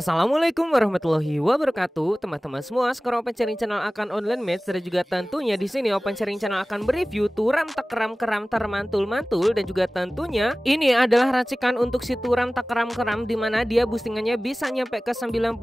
Assalamualaikum warahmatullahi wabarakatuh. Teman-teman semua sekarang Open Sharing Channel akan online match dan juga tentunya di sini Open Sharing Channel akan mereview turam tekeram keram termantul mantul dan juga tentunya ini adalah racikan untuk si turam tekeram keram di mana dia boostingannya bisa nyampe ke 99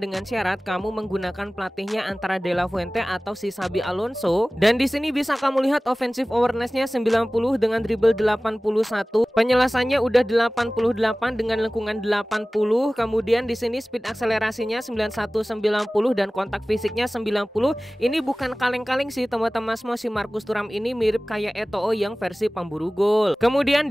dengan syarat kamu menggunakan pelatihnya antara De La Fuente atau si Sabi Alonso. Dan di sini bisa kamu lihat offensive awarenessnya 90 dengan dribble 81 penyelesaiannya udah 88 dengan lengkungan 80 kemudian di sini speed akselerasinya 9190 dan kontak fisiknya 90. Ini bukan kaleng-kaleng sih teman-teman semua si Marcus Thuram ini mirip kayak Eto'o yang versi pemburu gol. Kemudian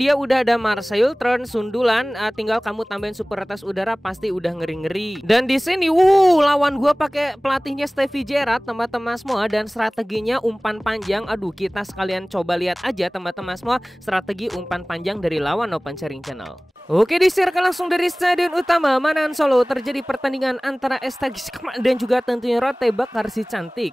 dia udah ada Marseille turn sundulan uh, tinggal kamu tambahin super atas udara pasti udah ngeri-ngeri. Dan di sini wuh lawan gua pakai pelatihnya Stevie Gerrard teman-teman semua dan strateginya umpan panjang. Aduh kita sekalian coba lihat aja teman-teman semua strategi umpan panjang dari lawan Open Sharing Channel. Oke disiarkan langsung dari Stadion Utama Manan Solo terjadi pertandingan antara Estagis dan juga tentunya Rote Bakar si cantik.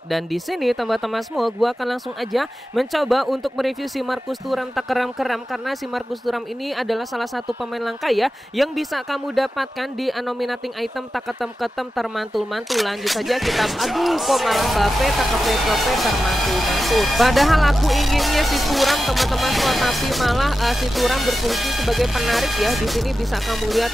Dan di sini teman-teman semua gua akan langsung aja mencoba untuk mereview si Markus Turam tak keram-keram. Karena si Markus Turam ini adalah salah satu pemain langka ya yang bisa kamu dapatkan di nominating item tak ketem-ketem termantul-mantul. Lanjut saja kita aduh kok malah Bape tak kepe-kepe termantul-mantul. Padahal aku inginnya si Turam teman-teman semua tapi malah uh, si Turam berfungsi sebagai penarik ya. Di sini bisa kamu lihat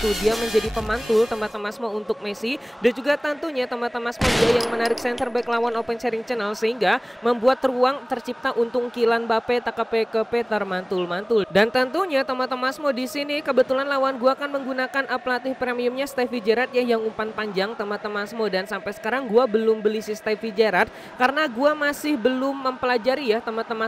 tuh dia menjadi pemantul teman-teman semua untuk Messi dan juga tentunya teman-teman semua dia yang menarik center back lawan Open Sharing Channel sehingga membuat ruang tercipta untuk kilan Bape TKP KP termantul-mantul dan tentunya teman-teman semua di sini kebetulan lawan gua akan menggunakan pelatih premiumnya Stevie Gerrard ya yang umpan panjang teman-teman semua dan sampai sekarang gua belum beli si Stevie Gerrard karena gua masih belum mempelajari ya teman-teman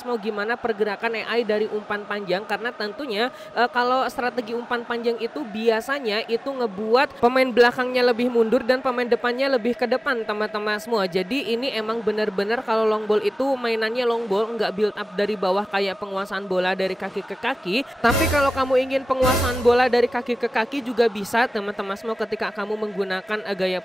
semua gimana pergerakan AI dari umpan panjang karena tentunya uh, kalau strategi umpan panjang itu biasanya itu ngebuat pemain belakangnya lebih mundur dan pemain depannya lebih ke depan teman-teman semua. Jadi ini emang benar-benar kalau long ball itu mainannya long ball nggak build up dari bawah kayak penguasaan bola dari kaki ke kaki. Tapi kalau kamu ingin penguasaan bola dari kaki ke kaki juga bisa teman-teman semua ketika kamu menggunakan gaya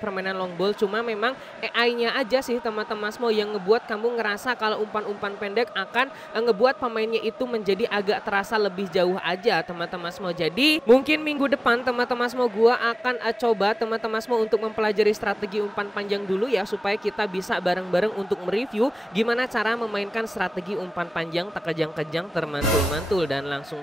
permainan long ball. Cuma memang AI-nya aja sih teman-teman semua yang ngebuat kamu ngerasa kalau umpan-umpan pendek akan ngebuat pemainnya itu menjadi agak terasa lebih jauh aja teman-teman semua. Jadi Mungkin minggu depan teman-teman semua gua akan uh, coba teman-teman semua untuk mempelajari strategi umpan panjang dulu ya supaya kita bisa bareng-bareng untuk mereview gimana cara memainkan strategi umpan panjang tak kejang-kejang termantul-mantul dan langsung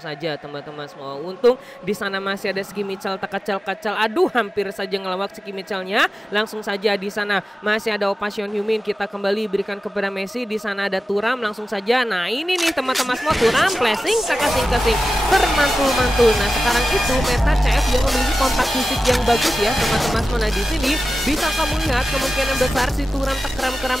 saja teman-teman semua. Untung di sana masih ada Ski Mitchell tak kecil-kecil aduh hampir saja ngelawak Ski Mitchellnya langsung saja di sana masih ada Opasion Humin. Kita kembali berikan kepada Messi. Di sana ada Turam langsung saja. Nah ini nih teman-teman semua Turam flashing tak kasing-kasing termantul-mantul. Nah sekarang itu meta CF yang memiliki kontak fisik yang bagus ya teman-teman semua. Nah di sini bisa kamu lihat kemungkinan besar si Turan tekeram-keram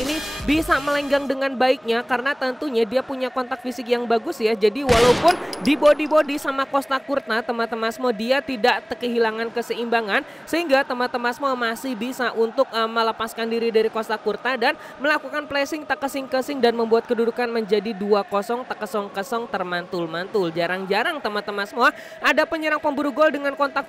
ini bisa melenggang dengan baiknya karena tentunya dia punya kontak fisik yang bagus ya. Jadi walaupun di body-body sama Costa Kurta teman-teman semua dia tidak kehilangan keseimbangan sehingga teman-teman semua masih bisa untuk uh, melepaskan diri dari Costa Kurta dan melakukan placing tak kesing-kesing dan membuat kedudukan menjadi 2-0 tak kesong-kesong termantul-mantul. Jarang-jarang teman-teman semua ada penyerang pemburu gol dengan kontak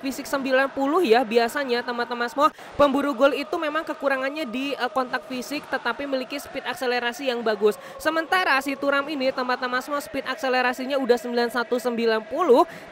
fisik 90 ya biasanya teman-teman semua. Pemburu gol itu memang kekurangannya di uh, kontak fisik tetapi memiliki speed akselerasi yang bagus. Sementara si Turam ini teman-teman semua speed akselerasinya udah 9190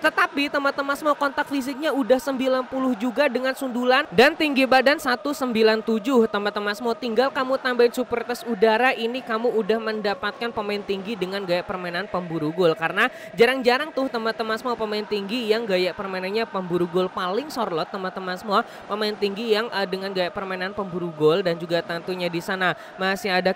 tetapi teman-teman semua kontak fisiknya udah 90 juga dengan sundulan dan tinggi badan 197 teman-teman semua tinggal kamu tambahin super tes udara ini kamu udah mendapatkan pemain tinggi dengan gaya permainan pemburu gol. Karena jarang-jarang tuh teman-teman semua pemain tinggi yang gaya permainannya pemburu gol paling sorlot teman-teman semua pemain tinggi yang uh, dengan gaya permainan pemburu gol dan juga tentunya di sana. Masih ada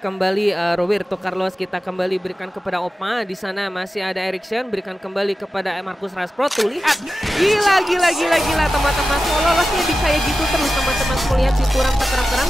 kembali uh, Roberto Carlos. Kita kembali berikan kepada Opa di sana masih ada Erikson berikan kembali kepada Marcus Rashford. Tuh lihat. Gila gila gila gila teman-teman. Lolosnya di kayak gitu terus teman-teman. Semua lihat si Turam terang-terang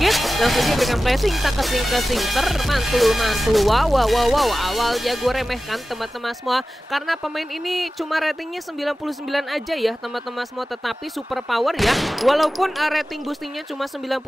sedikit langsung dia berikan flashing tak kesing kesing termantul mantul wow wow wow wow awalnya gue remehkan teman-teman semua karena pemain ini cuma ratingnya 90 99 aja ya teman-teman semua tetapi super power ya. Walaupun uh, rating boostingnya cuma 99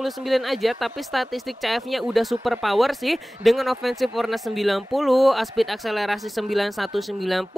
aja tapi statistik CF-nya udah super power sih. Dengan offensive warna 90 uh, speed akselerasi 9190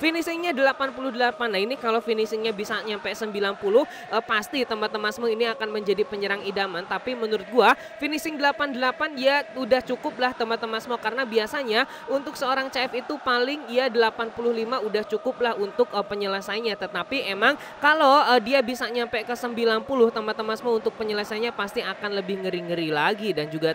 finishingnya 88 nah ini kalau finishingnya bisa nyampe 90 uh, pasti teman-teman semua ini akan menjadi penyerang idaman. Tapi menurut gua finishing 88 ya udah cukup lah teman-teman semua. Karena biasanya untuk seorang CF itu paling ya 85 udah cukup lah untuk uh, penyelesaian selesainya tetapi emang kalau uh, dia bisa nyampe ke 90 teman-teman semua untuk penyelesaiannya pasti akan lebih ngeri-ngeri lagi. Dan juga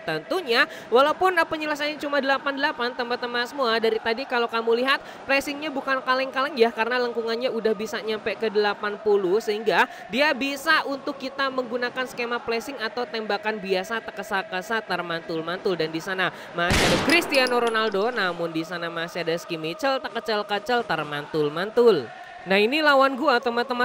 tentunya walaupun uh, penyelesaiannya cuma 88 teman-teman semua dari tadi kalau kamu lihat pressingnya bukan kaleng-kaleng ya karena lengkungannya udah bisa nyampe ke 80 sehingga dia bisa untuk kita menggunakan skema placing atau tembakan biasa terkesa-kesa termantul-mantul dan di sana masih ada Cristiano Ronaldo namun di sana masih ada Ski Mitchell tak kecil-kecil termantul-mantul. Nah ini lawan gua teman-teman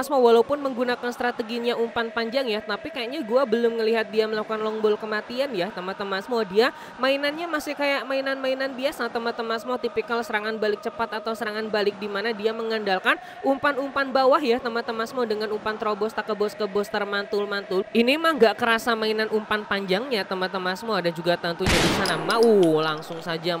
semua walaupun menggunakan strateginya umpan panjang ya tapi kayaknya gua belum ngelihat dia melakukan long ball kematian ya teman-teman semua. Dia mainannya masih kayak mainan-mainan biasa teman-teman semua tipikal serangan balik cepat atau serangan balik di mana dia mengandalkan umpan-umpan bawah ya teman-teman semua dengan umpan terobos tak kebos kebos termantul-mantul. Ini mah nggak kerasa mainan umpan panjangnya teman-teman semua ada juga tentunya di sana mau langsung saja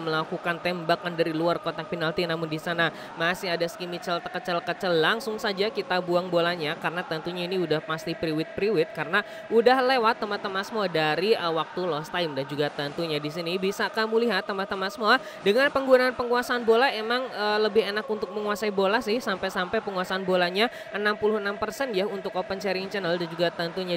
melakukan tembakan dari luar kotak penalti. Namun di sana masih ada Ski Mitchell terkecil-kecil langsung saja kita buang bolanya karena tentunya ini udah pasti priwit-priwit karena udah lewat teman-teman semua dari uh, waktu lost time dan juga tentunya di sini. Bisa kamu lihat teman-teman semua dengan penggunaan penguasaan bola emang uh, lebih enak untuk menguasai bola sih sampai-sampai penguasaan bolanya 66% ya untuk open sharing channel dan juga tentunya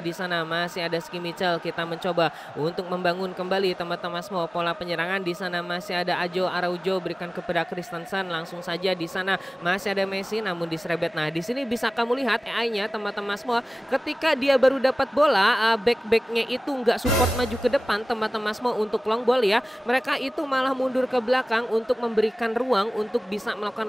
di sana masih ada Ski Mitchell kita mencoba untuk membangun kembali teman-teman semua pola penyerangan. Di sana masih ada Ajo Araujo berikan kepada Kristensen langsung saja di sana masih ada Messi namun di Rebet. Nah, di sini bisa kamu lihat AI-nya teman-teman semua ketika dia baru dapat bola, uh, back-backnya itu nggak support maju ke depan teman-teman semua untuk long ball ya. Mereka itu malah mundur ke belakang untuk memberikan ruang untuk bisa melakukan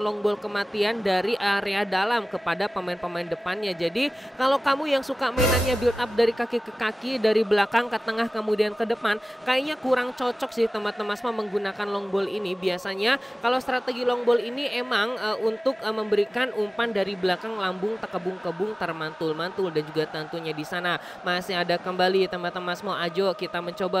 long ball kematian dari area dalam kepada pemain-pemain depannya. Jadi, kalau kamu yang suka mainannya build up dari kaki ke kaki, dari belakang ke tengah kemudian ke depan, kayaknya kurang cocok sih teman-teman semua menggunakan long ball ini. Biasanya kalau strategi long ball ini emang uh, untuk uh, memberikan umpan dari belakang lambung tekebung-kebung termantul-mantul dan juga tentunya di sana. Masih ada kembali teman-teman semua Ajo kita mencoba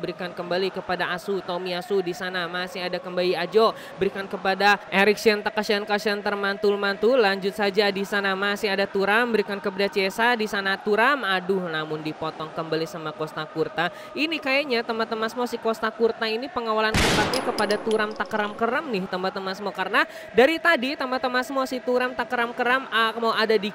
berikan kembali kepada Asu Tommy Asu di sana. Masih ada kembali Ajo berikan kepada Eriksen Takasian Kasian termantul-mantul. Lanjut saja di sana masih ada Turam berikan kepada Ciesa di sana Turam aduh namun dipotong kembali sama Costa Kurta ini kayaknya teman-teman semua si Costa Kurta ini pengawalan ketatnya kepada Turam tak keram-keram nih teman-teman semua karena dari tadi teman-teman semua si Turam tak keram-keram Ram uh, mau ada di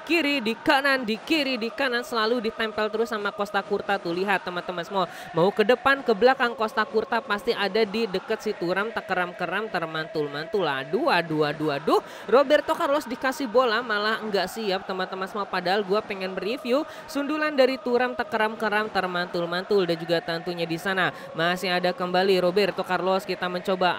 kiri, di kanan, di kiri, di kanan selalu ditempel terus sama Costa Curta tuh lihat teman-teman semua. Mau ke depan, ke belakang Costa Curta pasti ada di dekat si Turam tak keram-keram termantul-mantul. Aduh, aduh, aduh, aduh. Roberto Carlos dikasih bola malah enggak siap teman-teman semua. Padahal gue pengen review sundulan dari Turam tak keram-keram termantul-mantul dan juga tentunya di sana masih ada kembali Roberto Carlos kita mencoba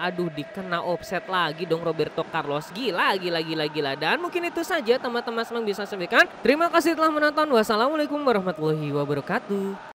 aduh dikena offset lagi dong Roberto Carlos gila gila gila gila dan mungkin itu saja teman-teman semua bisa sampaikan. Terima kasih telah menonton. Wassalamualaikum warahmatullahi wabarakatuh.